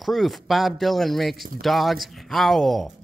proof Bob Dylan makes dogs howl.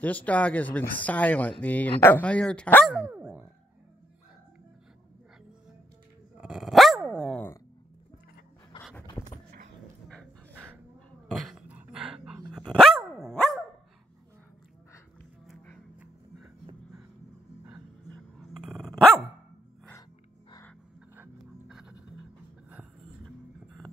This dog has been silent the entire time.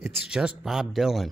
It's just Bob Dylan.